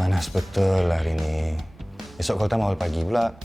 Panas betul lah hari ni. Esok kau tak awal pagi pula.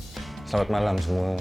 Selamat malam semua.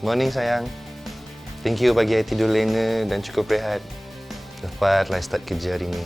Morning sayang. Thank you bagi I tidur lena dan cukup rehat. Cepatlah start kerja hari ni.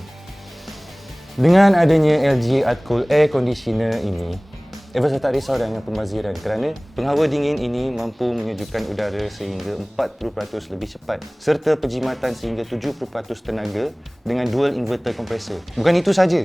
Dengan adanya LG Artcool Air Conditioner ini, Eversa tak risau dengan pembaziran kerana penghawa dingin ini mampu menyejukkan udara sehingga 40% lebih cepat serta penjimatan sehingga 70% tenaga dengan dual inverter kompresor. Bukan itu saja.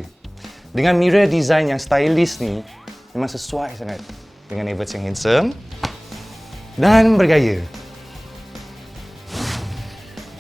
Dengan mirror design yang stylish ni memang sesuai sangat dengan Everest yang handsome dan bergaya.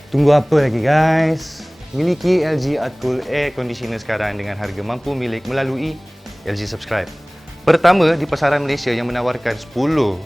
Tunggu apa lagi guys? Miliki LG Artcool Air Conditioner sekarang dengan harga mampu milik melalui LG Subscribe. Pertama di pasaran Malaysia yang menawarkan 10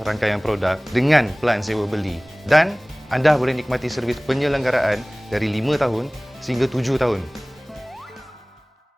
rangkaian produk dengan plan sewa beli dan anda boleh nikmati servis penyelenggaraan dari 5 tahun sehingga 7 tahun.